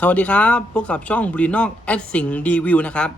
สวัสดีครับพบกับช่องบุรีนอกแอดสิงดีวิวนะครับ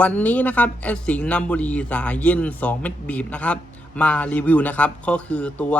วันนี้นะครับแอดสิงนำบุรีสายเย็น 2 เม็ดบีบนะครับ มารีวิวนะครับก็คือตัว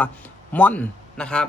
ม่อนนะครับ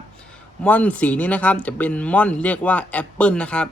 ม่อนสีนี้นะครับจะเป็นม่อนเรียกว่าแอปเปิลนะครับ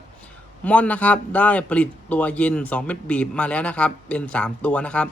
ม่อนนะครับได้ผลิตตัวเย็น 2 เม็ดบีบมาแล้วนะครับ เป็น 3 ตัวนะครับ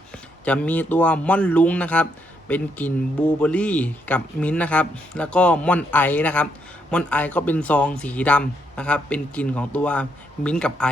จะมีตัวม่อนลุงนะครับ เป็นกลิ่นบลูเบอร์รี่กับมิ้นนะครับ แล้วก็ม่อนไอนะครับม่อนไอก็เป็นซองสีดำ นะครับ เป็นกลิ่นของตัวมิ้นกับไอ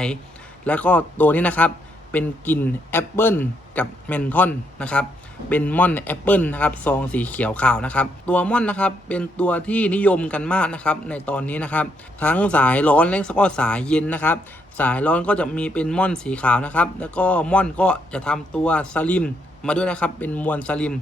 แล้วก็ตัวนี้นะครับ เป็นกลิ่นแอปเปิลกับเมนทอนนะครับ เป็นม่อนแอปเปิลนะครับ ซองสีเขียวขาวนะครับ ตัวม่อนนะครับ เป็นตัวที่นิยมกันมากนะครับ ในตอนนี้นะครับ ทั้งสายร้อนและก็สายเย็นนะครับ สายร้อนก็จะมีเป็นม่อนสีขาวนะครับ แล้วก็ม่อนก็จะทำตัวสลิมมาด้วยนะครับ เป็นมวลสลิม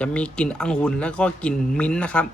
จะมีกลิ่นองุ่นแล้วก็กลิ่นมิ้นท์นะครับ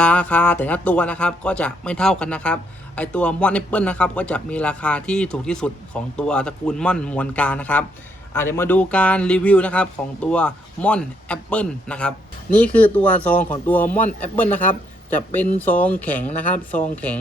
ราคาแต่ละตัวนะครับก็จะไม่เท่ากันนะครับไอตัวมอนแอปเปิลนะครับก็จะมีราคาที่ถูกที่สุดของตัวตระกูลม่อนมวลกานะครับเดี๋ยวมาดูการรีวิวนะครับของตัวม่อนแอปเปิลนะครับนี่คือตัวซองของตัวม่อนแอปเปิลนะครับจะเป็นซองแข็งนะครับซองแข็ง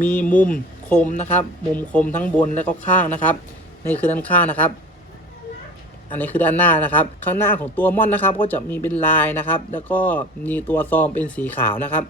มีมุมคมนะครับ มุมคมทั้งบนและก็ข้างนะครับนี่คือด้านข้างนะครับ อันนี้คือด้านหน้านะครับ ข้างหน้าของตัวม่อนนะครับ ก็จะมีเป็นลายนะครับ แล้วก็มีตัวซองเป็นสีขาวนะครับ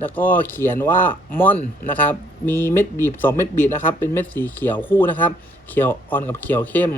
แล้วก็เขียนว่าม่อนนะครับ มีเม็ดบีบ 2 เม็ดบีบนะครับ เป็นเม็ดสีเขียวคู่นะครับ เขียวอ่อนกับเขียวเข้ม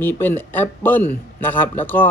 มีเป็นแอปเปิลนะครับ แล้วก็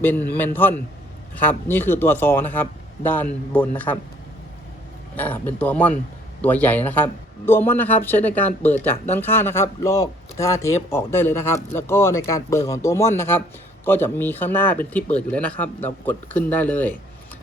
เป็นเมนทอนนะครับ นี่คือตัวซองนะครับ ด้านบนนะครับอ่าเป็นตัวม่อนตัวใหญ่นะครับ ตัวม่อนนะครับใช้ในการเปิดจากด้านข้างนะครับ ลอก ท่าเทปออกได้เลยนะครับ แล้วก็ในการเปิดของตัวม่อนนะครับ ก็จะมีข้างหน้าเป็นที่เปิดอยู่แล้วนะครับ เรากดขึ้นได้เลย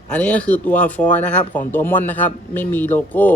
อันนี้ก็คือตัวฟอยนะครับของตัวม่อนนะครับ ไม่มีโลโก้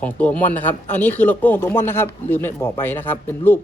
ของตัวม่อนนะครับ อันนี้คือโลโก้ของตัวม่อนนะครับ ลืมเนี่ยบอกไปนะครับ เป็นรูป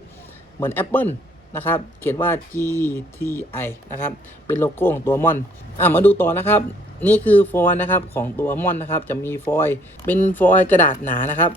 เหมือนแอปเปิลนะครับ เขียนว่า GTI นะครับ เป็นโลโก้ของตัวม่อน อะ มาดูต่อนะครับ นี่คือฟอยนะครับของตัวม่อนนะครับ จะมีฟอยเป็นฟอยกระดาษหนานะครับ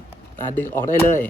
ดึงออกได้เลย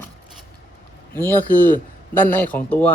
นี่ก็คือ ด้านในของตัว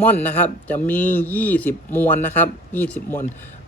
ม่อนนะครับ จะมี 20 มวนนะครับ 20 มวน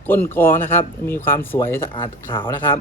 ก้นกรองนะครับ มีความสวยสะอาดขาวนะครับ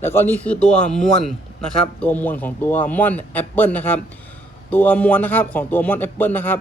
แล้วก็นี่คือตัวมวนนะครับ ตัวมวนของตัวม่อนแอปเปิลนะครับ ตัวมวนนะครับของตัวม่อนแอปเปิลนะครับ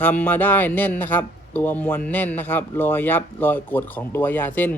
ทำมาได้แน่นนะครับ ตัวมวนแน่นนะครับ รอยยับรอยกดของตัวยาเส้น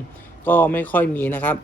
ก็ไม่ค่อยมีนะครับ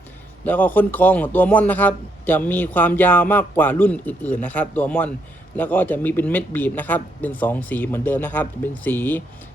แล้วก็ค้นกรองของตัวม่อนนะครับ จะมีความยาวมากกว่ารุ่นอื่น ๆนะครับ ตัวม่อน แล้วก็จะมีเป็นเม็ดบีบนะครับ เป็น 2 สีเหมือนเดิมนะครับ เป็นสี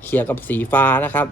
เขียวกับสีฟ้านะครับ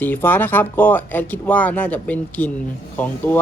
สีฟ้านะครับก็แอดคิดว่าน่าจะเป็นกลิ่นของตัว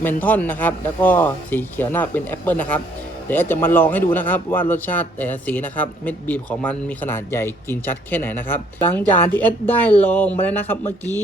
เมนทอนนะครับ แล้วก็สีเขียวน่าเป็นแอปเปิลนะครับเดี๋ยวแอดจะมาลองให้ดูนะครับว่ารสชาติแต่ละสีนะครับ เม็ดบีบของมันมีขนาดใหญ่กินชัดแค่ไหนนะครับ หลังจากที่แอดได้ลองมาแล้วนะครับ เมื่อกี้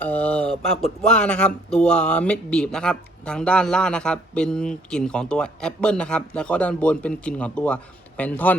เอ่อปรากฏว่านะครับตัวเม็ดบีบนะครับทางด้านล่างนะครับ เป็นกลิ่นของตัวแอปเปิลนะครับแล้วก็ด้านบนเป็นกลิ่นของตัว แพนทอน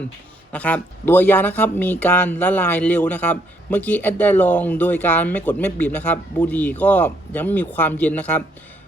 นะครับตัวยานะครับมีการละลายเร็วนะครับ เมื่อกี้แอดได้ลองโดยการไม่กดเม็ดบีบนะครับบุหรี่ก็ยังไม่มีความเย็นนะครับ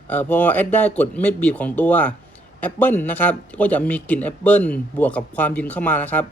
ออพอแอดได้กดเม็ดบีบของตัวแอปเปิลนะครับก็จะมีกลิ่นแอปเปิลบวกกับความเย็นเข้ามานะครับ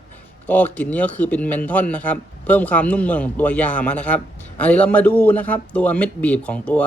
ก็กลิ่นนี้ก็คือเป็นเมนทอนนะครับ เพิ่มความนุ่มนวลของตัวยามานะครับอันนี้เรามาดูนะครับตัวเม็ดบีบของตัว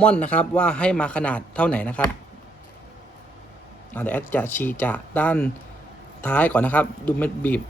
ม่อนนะครับ ว่าให้มาขนาดเท่าไหนนะครับอะเดี๋ยวแอดจะชี้จากด้าน ท้ายก่อนนะครับ ดูเม็ดบีบ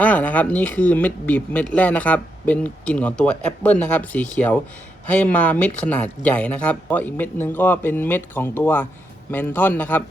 อ่านะครับ นี่คือเม็ดบีบเม็ดแรกนะครับ เป็นกลิ่นของตัวแอปเปิลนะครับ สีเขียวให้มาเม็ดขนาดใหญ่นะครับก็อีกเม็ดนึงก็เป็นเม็ดของตัวแมนทอนนะครับ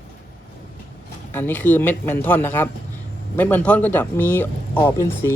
อันนี้คือเม็ดแมนทอนนะครับ เม็ดแมนทอนก็จะมีออกเป็นสี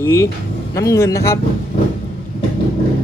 น้ำเงินนะครับ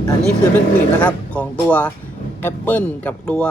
อันนี้คือเม็ดบีบนะครับของตัวแอปเปิลกับตัว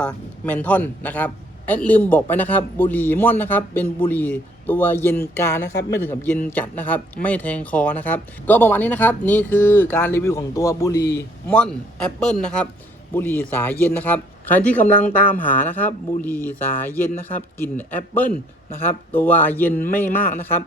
แมนทอนนะครับแอดลืมบอกไปนะครับบุหรี่ม่อนนะครับ เป็นบุหรี่ ตัวเย็นกานะครับไม่ถึงกับเย็นจัดนะครับ ไม่แทงคอนะครับ ก็ประมาณนี้นะครับ นี่คือการรีวิวของตัวบุรีม่อนแอปเปิลนะครับบุรีสายเย็นนะครับ ใครที่กำลังตามหานะครับ บุรีสายเย็นนะครับกลิ่นแอปเปิลนะครับตัวเย็นไม่มากนะครับ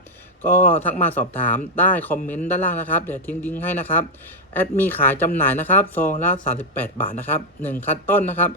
ก็ทักมาสอบถามได้คอมเมนต์ด้านล่างนะครับ เดี๋ยวทิ้งลิงให้นะครับแอดมีขายจำหน่ายนะครับซองละ38 บาทนะครับ1คัตต้นนะครับ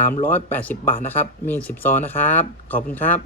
380 บาทนะครับ มี 10 ซองนะครับ ขอบคุณครับ